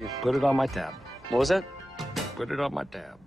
You Put it on my tab. What was that? Put it on my tab.